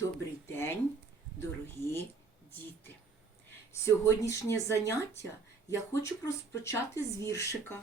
Добрий день, дорогі діти! Сьогоднішнє заняття я хочу розпочати з віршика.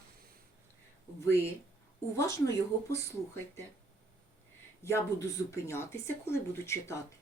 Ви уважно його послухайте. Я буду зупинятися, коли буду читати.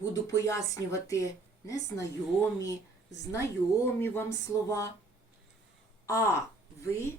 Буду пояснювати незнайомі, знайомі вам слова. А ви,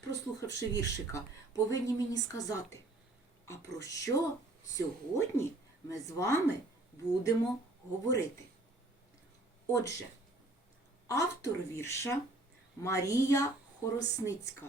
прослухавши віршика, повинні мені сказати, а про що сьогодні ми з вами будемо говорити? Отже, автор вірша Марія Хоросницька.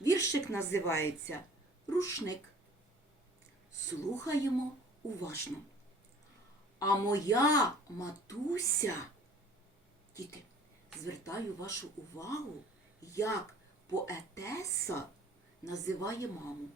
Віршик називається Рушник. Слухаємо уважно. А моя матуся, діти, звертаю вашу увагу, як поетеса називає маму.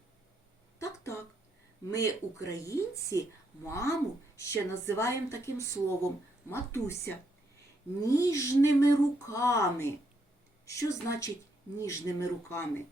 Так, так. Ми, українці, маму ще називаємо таким словом матуся. Ніжними руками. Що значить ніжними руками?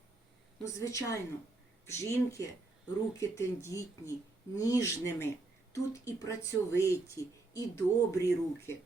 Ну, звичайно, в жінки руки тендітні, ніжними. Тут і працьовиті, і добрі руки.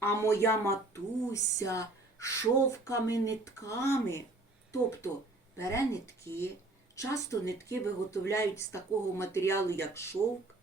А моя матуся шовками нитками, тобто бере нитки, часто нитки виготовляють з такого матеріалу, як шовк,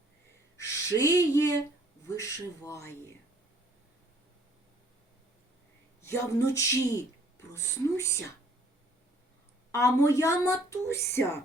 шиє, вишиває. Я вночі проснуся, а моя матуся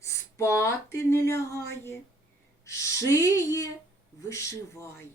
спати не лягає, шиє, вишиває.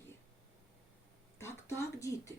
Так, так, діти.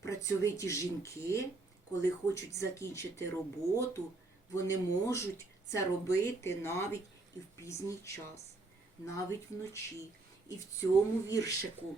Працьовиті жінки, коли хочуть закінчити роботу, вони можуть це робити навіть і в пізній час, навіть вночі. І в цьому віршику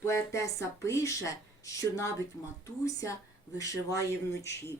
поетеса пише, що навіть матуся вишиває вночі.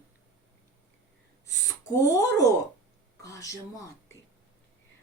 Скоро, каже мати,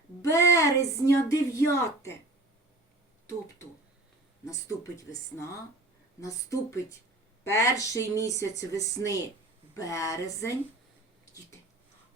березня дев'яте. Тобто наступить весна, наступить перший місяць весни березень.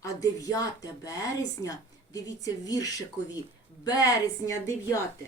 А 9 березня, дивіться віршикові, березня 9,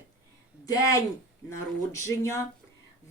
день народження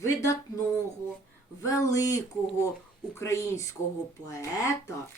видатного, великого українського поета,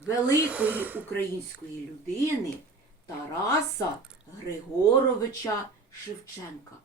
великої української людини Тараса Григоровича Шевченка.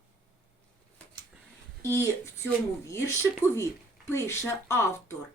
І в цьому віршикові пише автор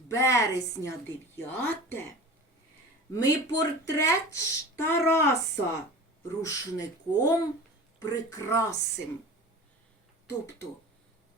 березня 9 ми портрет Тараса рушником прикрасим. Тобто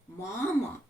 мама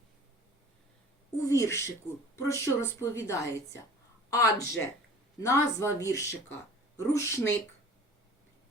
у віршику про що розповідається? Адже назва віршика рушник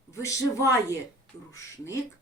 вишиває рушник,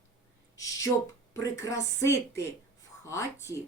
щоб прикрасити в хаті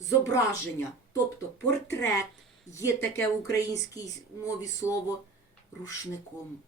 зображення, тобто портрет, є таке в українській мові слово рушником.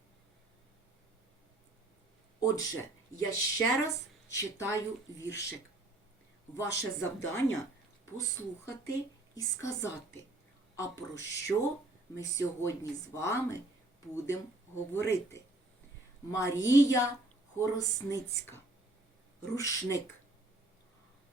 Отже, я ще раз читаю віршик. Ваше завдання послухати і сказати, а про що ми сьогодні з вами будемо говорити. Марія Хоросницька, рушник.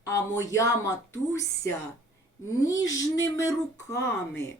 А моя матуся ніжними руками,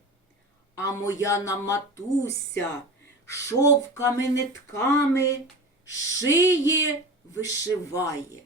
а моя наматуся шовками нитками шиє, вишиває.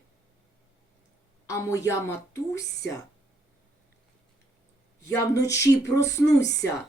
А моя матуся, я вночі проснуся,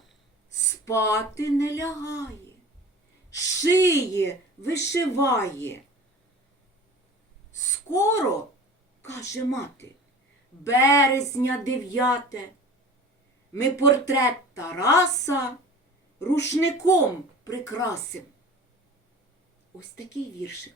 спати не лягає, шиє, вишиває. Скоро, каже мати, березня дев'яте, ми портрет Тараса рушником прикрасим. Ось такий віршик.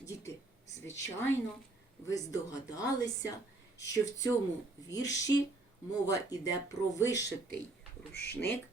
Діти, звичайно, ви здогадалися, що в цьому вірші мова йде про вишитий рушник.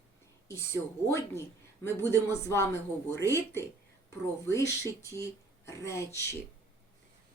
І сьогодні ми будемо з вами говорити про вишиті речі.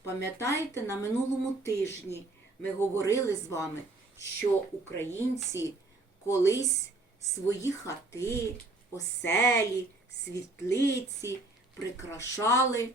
Пам'ятаєте, на минулому тижні ми говорили з вами, що українці колись свої хати, оселі, світлиці прикрашали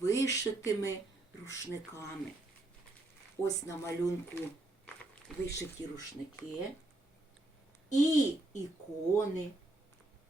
вишитими рушниками. Ось на малюнку вишиті рушники, і ікони,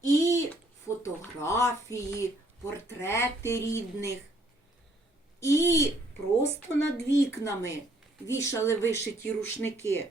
і фотографії, портрети рідних, і просто над вікнами вішали вишиті рушники.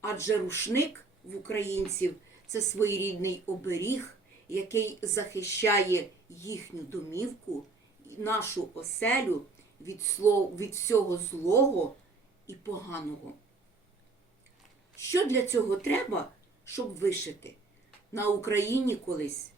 Адже рушник в українців це своєрідний оберіг, який захищає їхню домівку, нашу оселю від, слов, від всього злого і поганого. Що для цього треба, щоб вишити? На Україні колись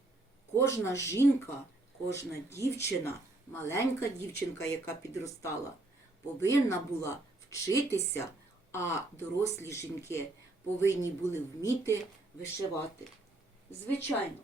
кожна жінка, кожна дівчина, маленька дівчинка, яка підростала, повинна була вчитися, а дорослі жінки повинні були вміти вишивати. Звичайно,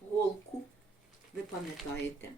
голку, ви пам'ятаєте,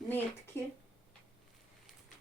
нитки.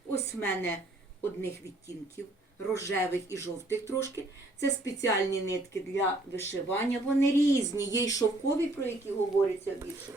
Ось в мене одних відтінків, рожевих і жовтих трошки. Це спеціальні нитки для вишивання. Вони різні. Є й шовкові, про які говориться більше.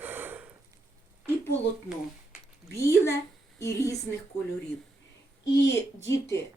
І полотно біле і різних кольорів. І діти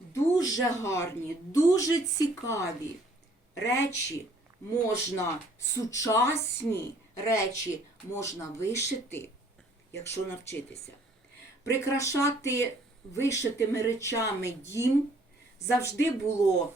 дуже гарні, дуже цікаві речі можна сучасні речі можна вишити, якщо навчитися. Прикрашати вишитими речами дім завжди було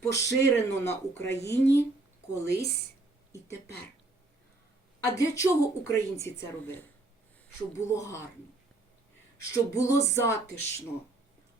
поширено на Україні колись і тепер. А для чого українці це робили? Щоб було гарно, щоб було затишно.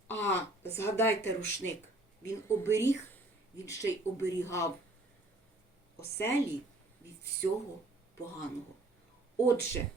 А згадайте рушник, він оберіг, він ще й оберігав оселі від всього поганого. Отже,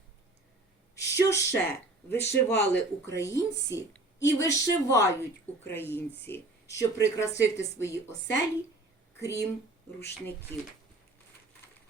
що ще вишивали українці і вишивають українці, щоб прикрасити свої оселі, крім рушників?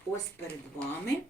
Ось перед вами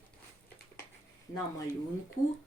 на малюнку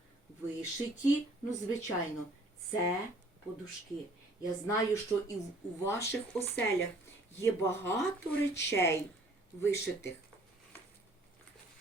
вишиті, ну, звичайно, це подушки. Я знаю, що і у ваших оселях є багато речей вишитих.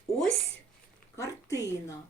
Ось картина.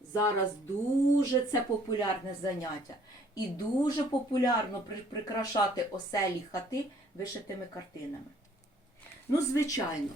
Зараз дуже це популярне заняття. І дуже популярно прикрашати оселі хати вишитими картинами. Ну, звичайно,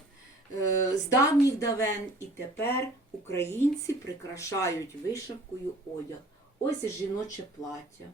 е, з давніх давен і тепер українці прикрашають вишивкою одяг. Ось жіноче плаття.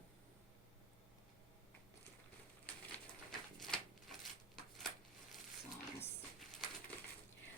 Зараз.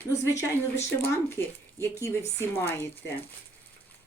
Ну, звичайно, вишиванки, які ви всі маєте.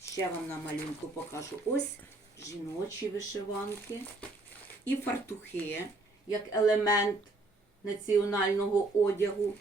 Ще вам на малюнку покажу. Ось жіночі вишиванки і фартухи, як елемент національного одягу.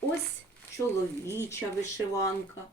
Ось чоловіча вишиванка.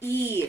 І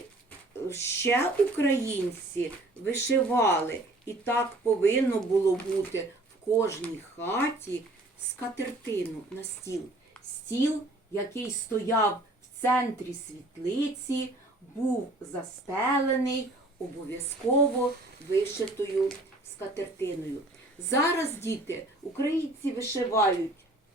ще українці вишивали, і так повинно було бути в кожній хаті скатертину на стіл. Стіл, який стояв в центрі світлиці, був застелений обов'язково вишитою скатертиною. Зараз діти, українці вишивають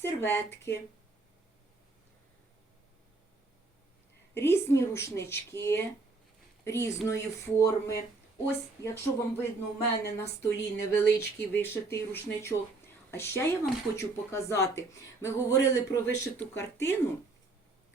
серветки, різні рушнички різної форми. Ось, якщо вам видно, у мене на столі невеличкий вишитий рушничок. А ще я вам хочу показати. Ми говорили про вишиту картину.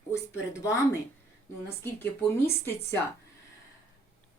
Ось перед вами, ну наскільки поміститься,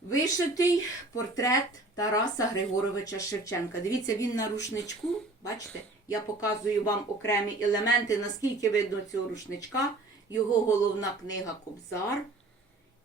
вишитий портрет Тараса Григоровича Шевченка. Дивіться, він на рушничку. Бачите, я показую вам окремі елементи, наскільки видно цього рушничка. Його головна книга Кобзар.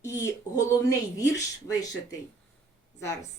І головний вірш вишитий зараз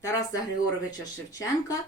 Тараса Григоровича Шевченка.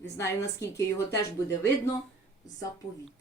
Не знаю, наскільки його теж буде видно. Заповіт.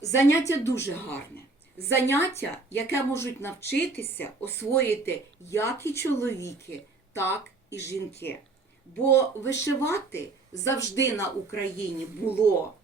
Заняття дуже гарне. Заняття, яке можуть навчитися освоїти як і чоловіки, так і жінки. Бо вишивати завжди на Україні було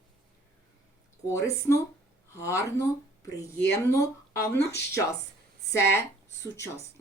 корисно, гарно, приємно, а в наш час це сучасно.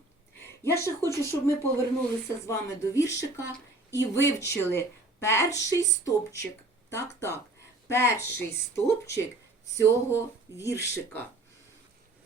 Я ще хочу, щоб ми повернулися з вами до віршика і вивчили перший стопчик. Так, так. Перший стопчик цього віршика.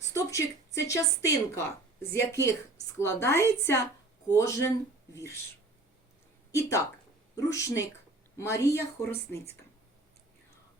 Стопчик це частинка, з яких складається кожен вірш. І так, рушник Марія Хоросницька.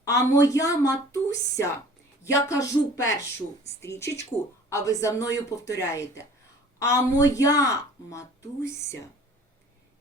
А моя матуся, я кажу першу стрічечку, а ви за мною повторяєте. А моя матуся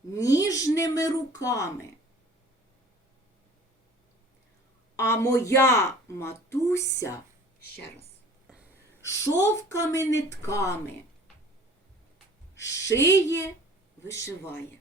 ніжними руками. А моя матуся, ще раз, шовками нитками, шиє, вишиває.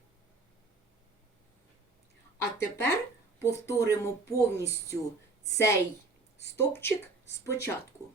А тепер повторимо повністю цей стопчик спочатку.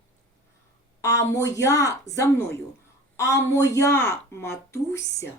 А моя за мною, а моя матуся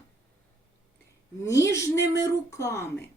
ніжними руками.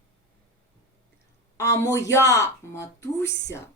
А моя матуся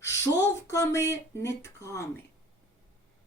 шовками нитками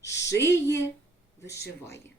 шиє, вишиває.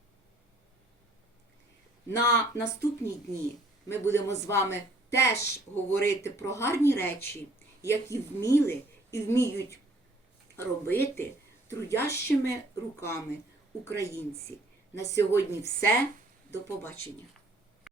На наступні дні ми будемо з вами теж говорити про гарні речі, які вміли і вміють робити трудящими руками українці. На сьогодні все. До побачення.